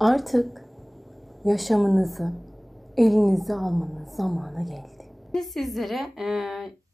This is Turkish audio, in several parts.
Artık yaşamınızı elinize almanın zamanı geldi. Şimdi sizlere e,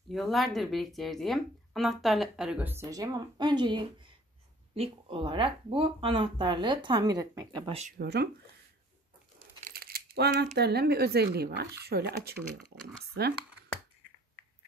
yıllardır biriktirdiğim anahtarlıkları göstereceğim ama öncelik olarak bu anahtarlığı tamir etmekle başlıyorum. Bu anahtarlığın bir özelliği var. Şöyle açılıyor olması.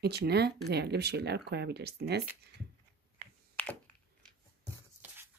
İçine değerli bir şeyler koyabilirsiniz.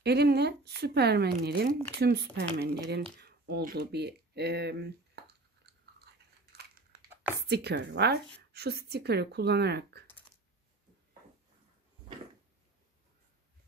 Elimde süpermenlerin, tüm süpermenlerin olduğu bir e, sticker var. Şu sticker'ı kullanarak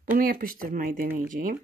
bunu yapıştırmayı deneyeceğim.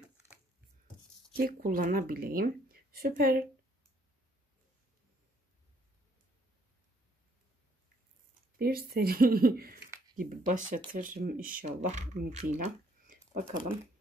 Ki kullanabileyim. Süper bir seri gibi başlatırım inşallah ümidiyle. Bakalım.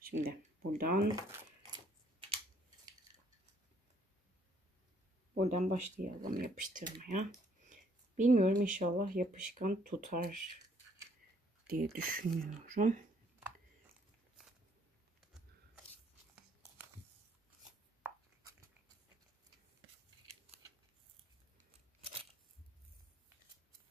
Şimdi buradan buradan başlayalım yapıştırmaya. Bilmiyorum inşallah yapışkan tutar diye düşünüyorum.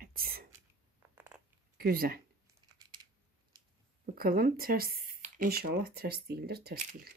Evet. Güzel. Bakalım ters inşallah ters değildir. Ters değil.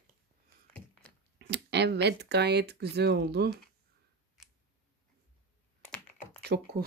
Evet gayet güzel oldu. Çok cool.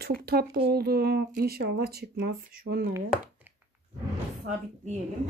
Çok tatlı oldu. İnşallah çıkmaz. Şunları sabitleyelim.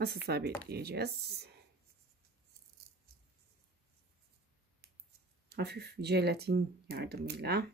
Nasıl sabitleyeceğiz? Hafif jelatin yardımıyla.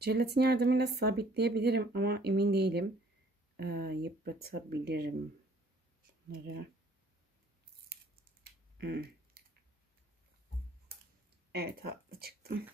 Jelatin yardımıyla sabitleyebilirim ama emin değilim. Ee, yıpratabilirim bunları. Hmm. Evet haklı çıktım.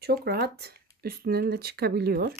Çok rahat üstünden de çıkabiliyor.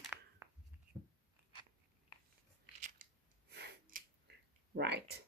Right.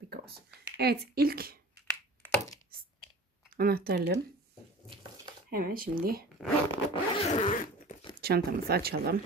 Because. Evet ilk anahtarlığım. Hemen şimdi çantamızı açalım.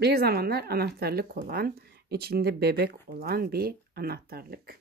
Bir zamanlar anahtarlık olan, içinde bebek olan bir anahtarlık.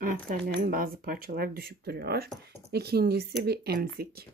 Anahtarların bazı parçalar düşüp duruyor. İkincisi bir emzik.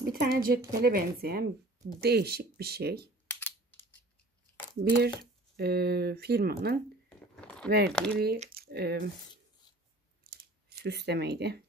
Bir tane cetvele benzeyen değişik bir şey. Bir e, firmanın verdiği bir e, süslemeydi.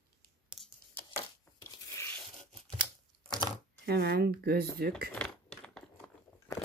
Hemen gözlük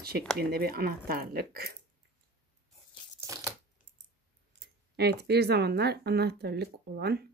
şeklinde bir anahtarlık. Evet bir zamanlar anahtarlık olan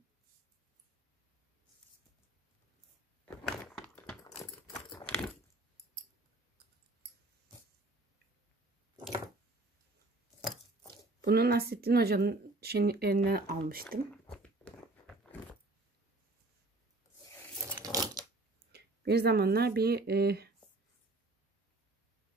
Bunu Nasrettin Hoca'nın şenliklerinden almıştım. Bir zamanlar bir e,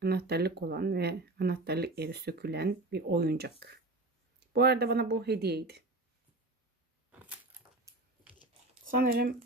anahtarlık olan ve anahtarlık yeri sökülen bir oyuncak. Bu arada bana bu hediyeydi. Sanırım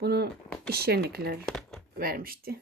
bunu iş yerindekiler vermişti.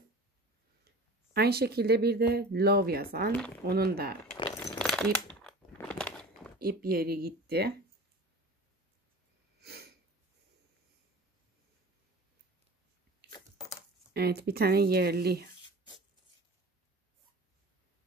Aynı şekilde bir de love yazan onun da ip ip yeri gitti. Evet bir tane yerli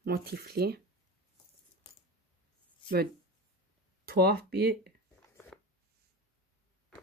motifli böyle tuhaf bir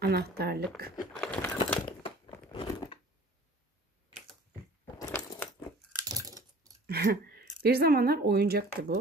anahtarlık. bir zamanlar oyuncaktı bu.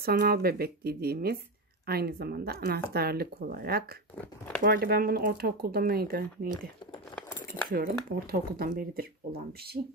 Sanal bebek dediğimiz Aynı zamanda anahtarlık olarak. Bu arada ben bunu ortaokulda mıydı? Neydi? Tutuyorum. Ortaokuldan beridir olan bir şey.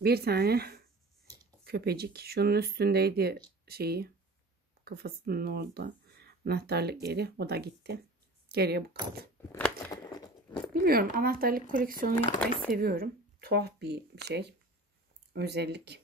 Bir tane köpecik. Şunun üstündeydi şeyi. Kafasının orada. Anahtarlık yeri. O da gitti. Geriye bu kaldı. Bilmiyorum. Anahtarlık koleksiyonu yapmayı seviyorum. Tuhaf bir şey. Özellik.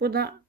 Bu da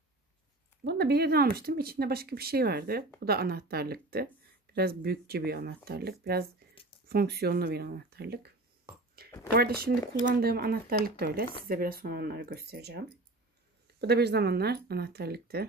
bunu da bir yerden almıştım. İçinde başka bir şey vardı. Bu da anahtarlıktı. Biraz büyükçe bir anahtarlık. Biraz fonksiyonlu bir anahtarlık. Bu arada şimdi kullandığım anahtarlık da öyle. Size biraz sonra onları göstereceğim. Bu da bir zamanlar anahtarlıktı.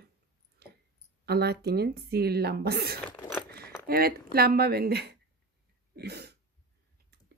Alaaddin'in sihirli lambası. evet lamba bende.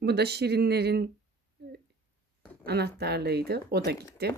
Bu da Şirinlerin anahtarlığıydı. O da gitti.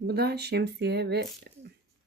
Bu da şemsiye ve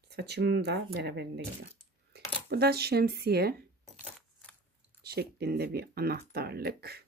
saçım da beraberinde geliyor. Bu da şemsiye şeklinde bir anahtarlık.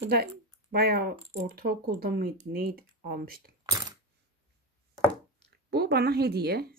Bu da bayağı ortaokulda mıydı neydi almıştım. Bu bana hediye.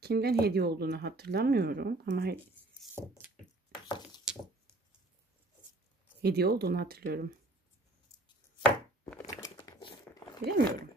Kimden hediye olduğunu hatırlamıyorum ama he hediye olduğunu hatırlıyorum. Bilemiyorum.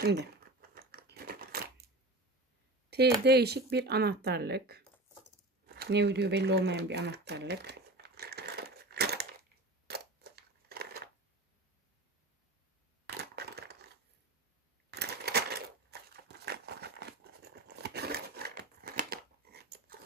Şimdi T değişik bir anahtarlık. Ne video belli olmayan bir anahtarlık.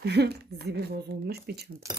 Zibi bozulmuş bir çanta.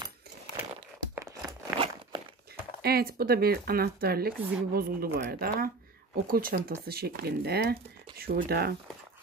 Evet bu da bir anahtarlık. Zibi bozuldu bu arada. Okul çantası şeklinde. Şurada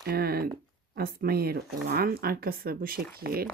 e, asma yeri olan. Arkası bu şekil.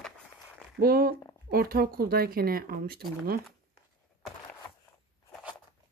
Bu ortaokuldayken almıştım bunu.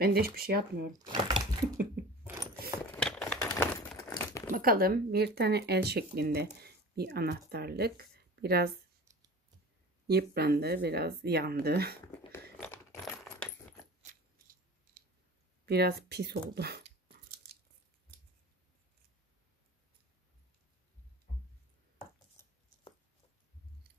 Ben de hiçbir şey yapmıyorum. Bakalım bir tane el şeklinde bir anahtarlık. Biraz yıprandı, biraz yandı. Biraz pis oldu.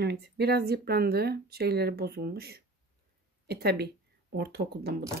Evet. Biraz yıprandı. Şeyleri bozulmuş. E tabi. Ortaokuldan bu da.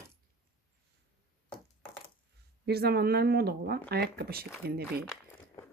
Bir zamanlar moda olan ayakkabı şeklinde bir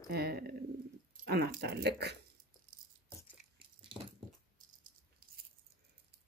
e, anahtarlık.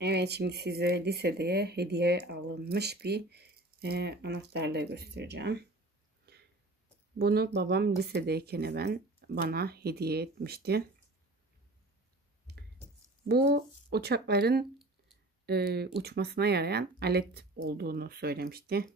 Evet şimdi size lisede hediye alınmış bir e, anahtarlığı göstereceğim. Bunu babam lisedeyken ben bana hediye etmişti. Bu uçakların e, uçmasına yarayan alet olduğunu söylemişti.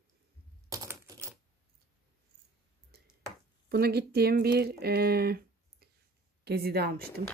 Bunu gittiğim bir e, gezide almıştım.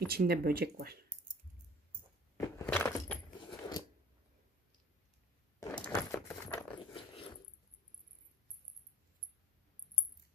İçinde böcek var.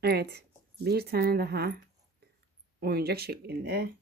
Evet. Bir tane daha oyuncak şeklinde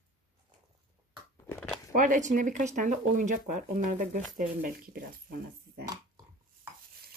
bu arada içinde birkaç tane de oyuncak var. Onları da gösteririm belki biraz sonra size.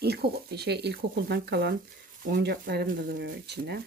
İlk şey ilkokuldan kalan oyuncaklarım da duruyor içinde.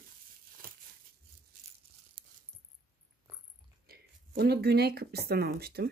Bunu Güney Kıbrıs'tan almıştım.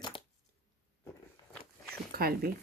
Şu kalbi.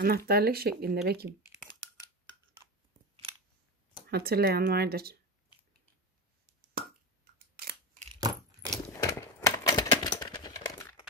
Anahtarlık şeklinde belki hatırlayan vardır.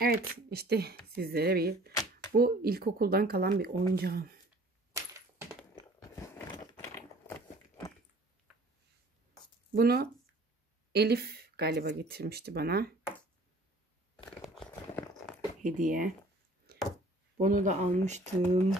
Evet işte sizlere bir bu ilkokuldan kalan bir oyuncağım. Bunu Elif galiba getirmişti bana. Hediye. Bunu da almıştım.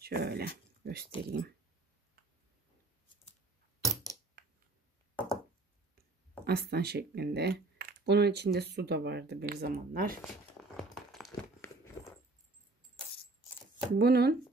Şöyle göstereyim. Aslan şeklinde. Bunun içinde su da vardı bir zamanlar. Bunun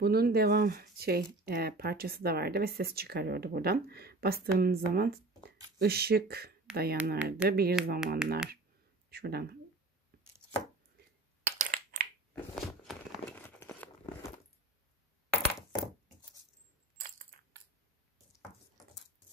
bunun devam şey e, parçası da vardı ve ses çıkarıyordu buradan. Bastığımız zaman ışık da yanardı bir zamanlar. Şuradan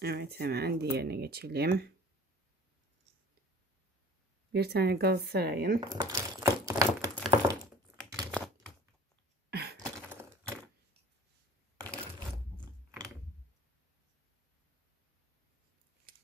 Evet hemen diğerine geçelim. Bir tane Galatasaray'ın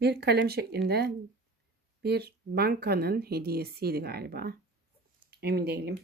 bir kalem şeklinde bir bankanın hediyesiydi galiba. Emin değilim.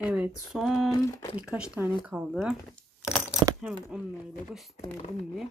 Evet son birkaç tane kaldı. Hemen onları da gösterdim mi?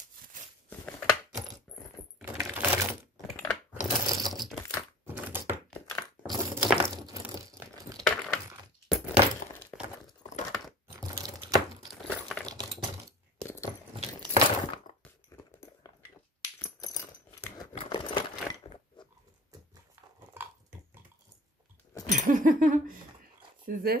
Size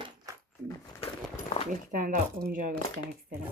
bir iki tane daha oyuncağı göstermek istedim.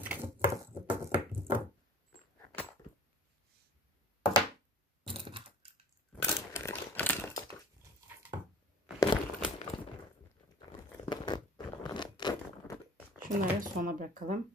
Şunları sona bırakalım.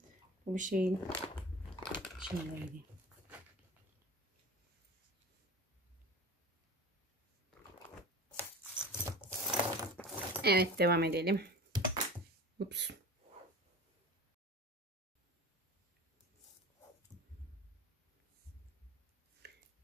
Bu şeyin içindeydi. Evet devam edelim. Ups.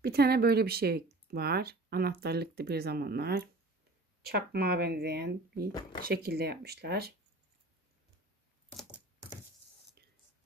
Bir tane böyle bir şey var. Anahtarlıklı bir zamanlar. Çakmağa benzeyen bir şekilde yapmışlar.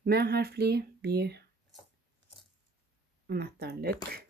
M harfli bir anahtarlık.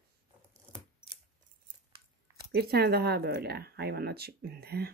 Bir tane daha böyle hayvanat şeklinde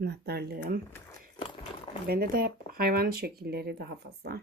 anahtarlığım. Bende de hayvan şekilleri daha fazla.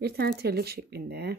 Bir tane terlik şeklinde.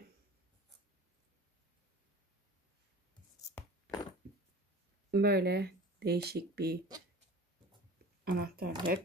Böyle değişik bir anahtarlık.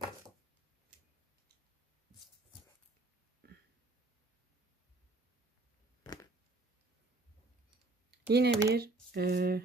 Yine bir e,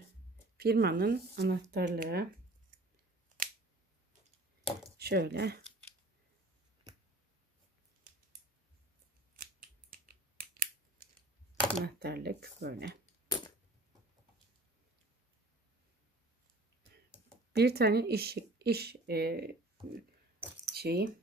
firmanın anahtarlığı. Şöyle. Anahtarlık böyle. Bir tane iş iş e, şeyi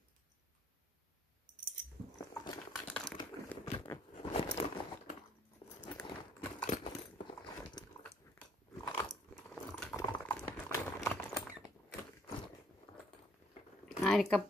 Harika.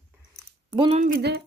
Bunun bir de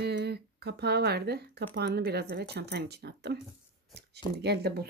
e, kapağı vardı. Kapağını biraz evet çantanın içine attım. Şimdi gel de bul.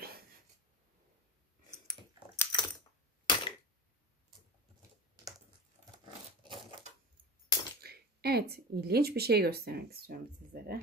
Evet, ilginç bir şey göstermek istiyorum sizlere.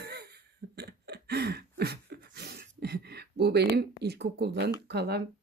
Bu benim ilkokuldan kalan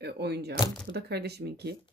e, oyuncağım. Bu da kardeşiminki.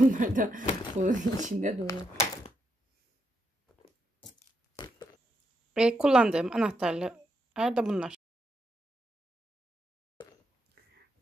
Onlar da bunun içinde dolu. Ve kullandığım anahtarlar da bunlar.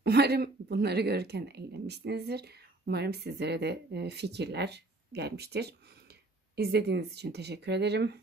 Umarım bunları görürken eğlenmişsinizdir. Umarım sizlere de e, fikirler gelmiştir. İzlediğiniz için teşekkür ederim.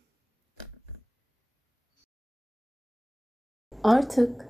Artık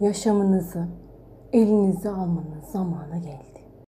yaşamınızı elinize almanın zamanı geldi.